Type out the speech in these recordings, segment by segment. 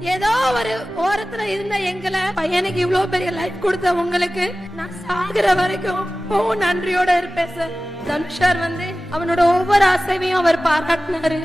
ஏதோ ஒரு ஓரத்துல இருந்த எங்களை பையனுக்கு இவ்வளவு பெரிய லைஃப் கொடுத்த உங்களுக்கு நான் சாகுற வரைக்கும் இப்பவும் நன்றியோட இருப்பேன் சார் தனுஷார் வந்து அவனோட ஒவ்வொரு ஆசைவையும் அவர் பாராட்டினாரு.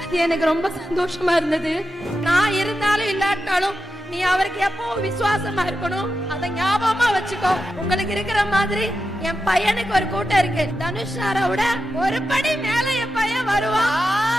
அது எனக்கு ரொம்ப சந்தோஷமா இருந்தது. நான் இருந்தாலும் இல்லாட்டாலும் நீ அவருக்கு எப்பவும் விசுவாசமா இருக்கணும் அதை ஞாபகமா வச்சுக்கோ. உங்களுக்கு இருக்கிற மாதிரி என் பையனுக்கு ஒரு கூட்டம் இருக்கு. தனுஷாரோட விட ஒரு படி மேல என் பையன் வருவான்.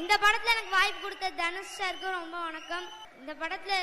இந்த படத்துல எனக்கு வாய்ப்பு கொடுத்த தனுஷ் சாருக்கும் ரொம்ப வணக்கம். இந்த படத்துல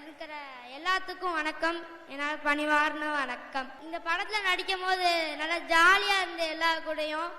இருக்கிற எல்லாத்துக்கும் வணக்கம். என்னால் பணிவார்ன வணக்கம். இந்த படத்துல நடிக்கும் போது நல்லா ஜாலியா இருந்த எல்லா கூடயும்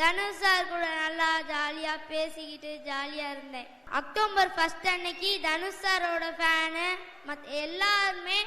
தனுஷ் சார் கூட நல்லா ஜாலியா பேசிக்கிட்டு ஜாலியா இருந்தேன். அக்டோபர் ஃபர்ஸ்ட் அன்னைக்கு தனுஷ் சாரோட ஃபேனு மத் எல்லாருமே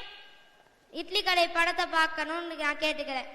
இட்லி கடை படத்தை பார்க்கணும்னு நான் கேட்டுக்கிறேன்.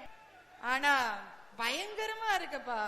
ஆனா பயங்கரமா இருக்குப்பா.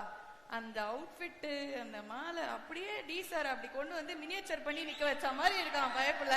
அந்த அவுட்ஃபிட் அந்த மாலை அப்படியே டி சார் அப்படி கொண்டு வந்து மினியேச்சர் பண்ணி நிக்க வச்ச மாதிரி இருக்கான் பயப்புல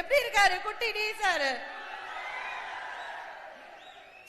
எப்படி இருக்காரு குட்டி டி சார்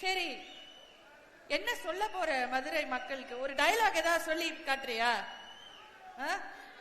சரி என்ன சொல்ல போற மதுரை மக்களுக்கு? ஒரு டயலாக் ஏதாவது சொல்லி காட்டுறியா?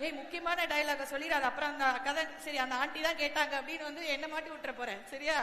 ஏய் முக்கியமான டயலாக சொல்லிடாத அப்புறம் அந்த கதை சரி அந்த ஆண்டி தான் கேட்டாங்க அப்படின்னு வந்து என்ன மாட்டி விட்டுற போறேன் சரியா?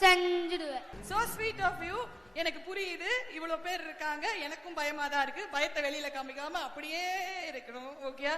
செஞ்சுடுவேன். சோ ஸ்வீட் ஆஃப் யூ எனக்கு புரியுது இவ்வளவு பேர் இருக்காங்க எனக்கும் பயமா தான் இருக்கு பயத்தை வெளியில காமிக்காம அப்படியே இருக்கணும் ஓகே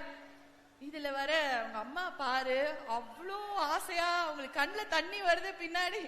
இதுல வர உங்க அம்மா பாரு அவ்வளோ ஆசையா அவங்களுக்கு கண்ணுல தண்ணி வருது பின்னாடி.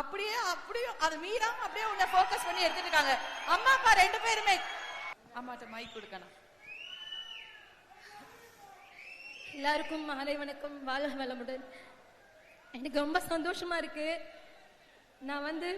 அப்படியே அப்படியே அது மீறாம அப்படியே உன்னை ஃபோக்கஸ் பண்ணி எடுத்துட்டு இருக்காங்க. அம்மா அப்பா ரெண்டு பேருமே. அம்மாட்ட மைக் கொடுக்கணும். எல்லாருக்கும் மாலை வணக்கம் வாழ வளமுடன். எனக்கு ரொம்ப சந்தோஷமா இருக்கு. நான் வந்து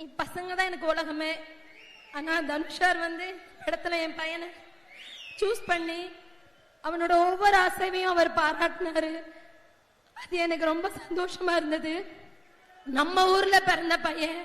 என் பசங்க தான் எனக்கு உலகமே. ஆனா தனுஷார் வந்து இடத்துல என் பையனை சூஸ் பண்ணி அவனோட ஒவ்வொரு ஆசைவையும் அவர் பாராட்டினாரு. அது எனக்கு ரொம்ப சந்தோஷமா இருந்தது. நம்ம ஊர்ல பிறந்த பையன்.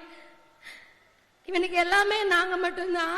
இவனுக்கு எல்லாமே நாங்க மட்டும்தான்.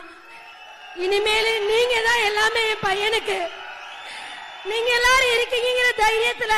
இனிமேல் நீங்க தான் எல்லாமே என் பையனுக்கு. நீங்க எல்லாரும் இருக்கீங்கிற தைரியத்துல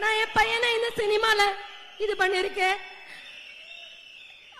நான் என் பையனை இந்த சினிமால இது பண்ணிருக்கேன்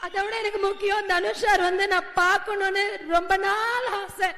அதை விட எனக்கு முக்கியம் தனுஷார் வந்து நான் பார்க்கணும்னு ரொம்ப நாள் ஆசை.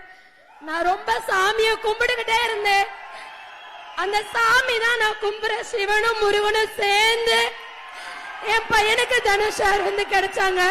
நான் ரொம்ப சாமிய கும்பிட்டுக்கிட்டே இருந்தேன். அந்த சாமி தான் நான் கும்புற சிவனும் முருகனும் சேர்ந்து என் பையனுக்கு தனுஷார் வந்து கிடைச்சாங்க.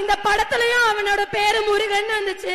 இந்த படத்துலயும் அவனோட பேரு முருகன் வந்துச்சு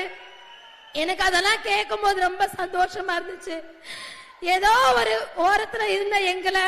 எனக்கு அதெல்லாம் கேட்கும் போது ரொம்ப சந்தோஷமா இருந்துச்சு. ஏதோ ஒரு ஓரத்துல இருந்த எங்களை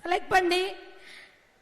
செலக்ட் பண்ணி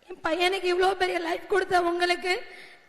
என் பையனுக்கு இவ்வளவு பெரிய லைஃப் கொடுத்த உங்களுக்கு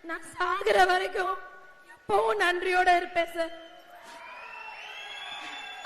நான் சாகுற வரைக்கும் எப்பவும் நன்றியோட இருப்பேன் சார்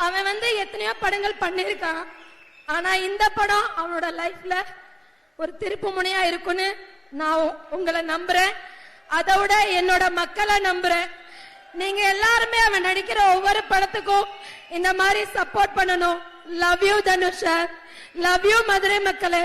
அவன் வந்து எத்தனையோ படங்கள் பண்ணியிருக்கான். ஆனா இந்த படம் அவனோட லைஃப்ல ஒரு திருப்பு முனையா இருக்கும்னு நான் உங்களை நம்புறேன். அதோட என்னோட மக்களை நம்புறேன். நீங்க எல்லாருமே அவன் நடிக்கிற ஒவ்வொரு படத்துக்கும் இந்த மாதிரி சப்போர்ட் பண்ணணும். Love you Dhanush love you Madurai மக்களே.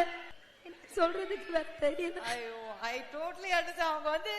சொல்றதுக்கு வேற தெரியல. ஐயோ ஐ டோட்டலி அண்டர்ஸ்டாண்ட் அவங்க வந்து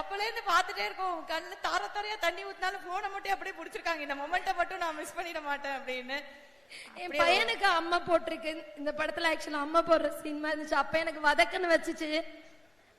அப்பல இருந்து பார்த்துட்டே இருக்கோம். கண்ணுல தார தாரையா தண்ணி ஊத்தினாலும் போனை மட்டும் அப்படியே புடிச்சிருக்காங்க. இந்த மொமெண்ட்டை மட்டும் நான் மிஸ் பண்ணிட மாட்டேன் அப்படின்னு. என் பையனுக்கு அம்மா போட்டிருக்கு. இந்த படத்துல ஆக்சுவலா அம்மா போடுற சீன் மாதிரி இருந்துச்சு. அப்ப எனக்கு வதக்குன்னு வச்சுச்சு.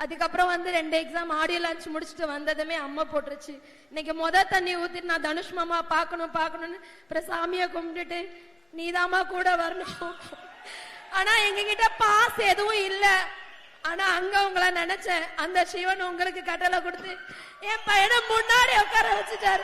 அதுக்கப்புறம் வந்து ரெண்டு எக்ஸாம் ஆடியோ லான்ச் முடிச்சுட்டு வந்ததுமே அம்மா போட்டுருச்சு. இன்னைக்கு முத தண்ணி ஊத்திட்டு நான் தனுஷ் மாமா பார்க்கணும் பார்க்கணும்னு அப்புறம் சாமியை கும்பிட்டுட்டு நீதாம்மா கூட வரணும். ஆனா எங்க கிட்ட பாஸ் எதுவும் இல்ல. ஆனா அங்க உங்களை நினைச்சேன். அந்த சிவன் உங்களுக்கு கட்டளை கொடுத்து என் பையனை முன்னாடி உட்கார வச்சுட்டாரு.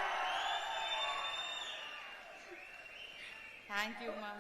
தேங்க்யூமா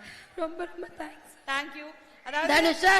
ரொம்ப ரொம்ப தேங்க்ஸ் தேங்க்யூ அதாவது தனுஷா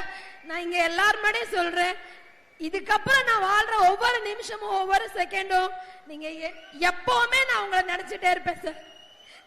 நான் இங்க எல்லார் முன்னாடியும் சொல்றேன். இதுக்கப்புறம் நான் வாழ்ற ஒவ்வொரு நிமிஷமும் ஒவ்வொரு செகண்டும் நீங்க எப்பவுமே நான் உங்களை நினைச்சிட்டே இருப்பேன் சார்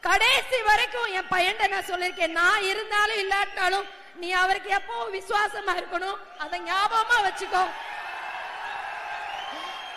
கடைசி வரைக்கும் என் பையன்ட்ட நான் சொல்லியிருக்கேன். நான் இருந்தாலும் இல்லாட்டாலும் நீ அவருக்கு எப்பவும் விசுவாசமா இருக்கணும் அதை ஞாபகமா வச்சுக்கோ.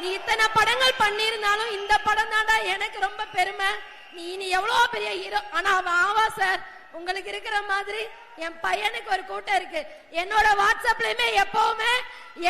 நீ இத்தனை படங்கள் பண்ணியிருந்தாலும் இந்த படம் தான்டா எனக்கு ரொம்ப பெருமை. நீ இனி எவ்வளவு பெரிய ஹீரோ ஆனா அவன் ஆவா சார் உங்களுக்கு இருக்கிற மாதிரி என் பையனுக்கு ஒரு கூட்டம் இருக்கு. என்னோட வாட்ஸ்அப்லயுமே எப்பவுமே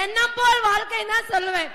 எண்ணம் போல் வாழ்க்கை தான் சொல்லுவேன்.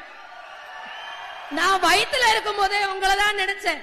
நான் வயித்துல இருக்கும் போதே உங்களை தான் நினைச்சேன்.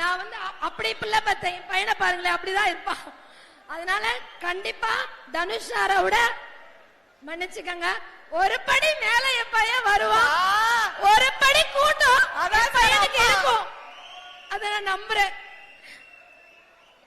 நான் வந்து அப்படி பிள்ளை பார்த்தேன். என் பையனை பாருங்களேன் அப்படிதான் இருப்பான். அதனால கண்டிப்பா தனுஷ் சாரை விட மன்னிச்சுக்கங்க. ஒரு படி மேல என் பையன் வருவான். ஒரு படி கூட்டம் பையனுக்கு. இருக்கும். அதை நான் நம்புறேன்.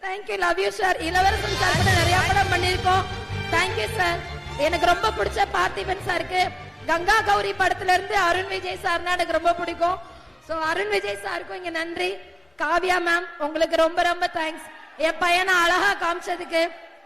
Thank you love you sir Ilavarasan sir கூட நிறைய படம் பண்ணியிருக்கோம். தேங்க்யூ சார் எனக்கு ரொம்ப பிடிச்ச பார்த்திபன் சாருக்கு கங்கா கௌரி படத்துல இருந்து அருண் விஜய் சார்னா எனக்கு ரொம்ப பிடிக்கும். சோ அருண் விஜய் சாருக்கும் இங்க நன்றி. காவ்யா மேம் உங்களுக்கு ரொம்ப ரொம்ப தேங்க்ஸ் என் பையனை அழகா காமிச்சதுக்கு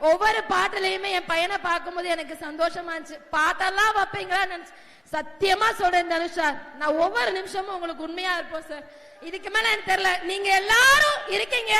ஒவ்வொரு பாட்டுலயுமே என் பையனை பார்க்கும்போது எனக்கு சந்தோஷமா இருந்துச்சு. பாட்டெல்லாம் வைப்பீங்களா நினைச்சு சத்தியமா சொல்றேன் தனுஷா. நான் ஒவ்வொரு நிமிஷமும் உங்களுக்கு உண்மையா இருப்போம் சார் இதுக்கு மேல எனக்கு தெரியல. நீங்க எல்லாரும் இருக்கீங்க.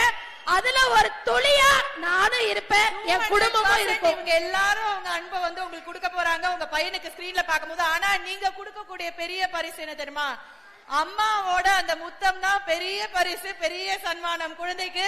அதுல ஒரு துளியா நானும் இருப்பேன். என் குடும்பமும் இருக்கும். இவங்க எல்லாரும் உங்க அன்பை வந்து உங்களுக்கு கொடுக்க போறாங்க. உங்க பையனுக்கு ஸ்கிரீன்ல பார்க்கும்போது ஆனா நீங்க கொடுக்கக்கூடிய பெரிய பரிசு என்ன தெரியுமா? அம்மாவோட அந்த முத்தம் தான் பெரிய பரிசு பெரிய சன்மானம். குழந்தைக்கு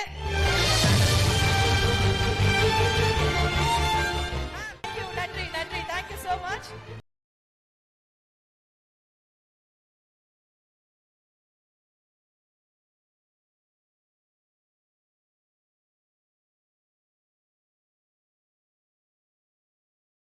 so much.